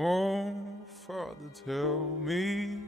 Oh, Father, tell me,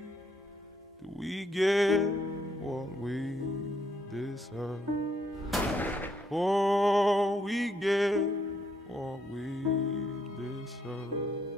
do we get what we deserve? Oh, we get what we deserve.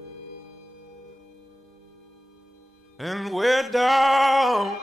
And we're down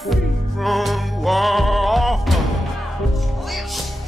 feet run wild.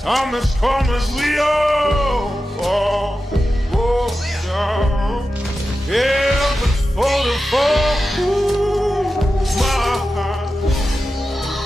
Thomas, Thomas, we all fall. Yeah, but for the fall, my heart.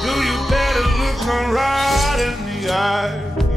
Do you to look me right in the eyes?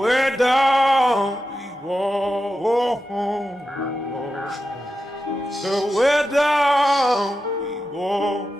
Where down we go. So where down we go.